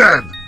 Then.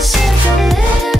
Chevrolet.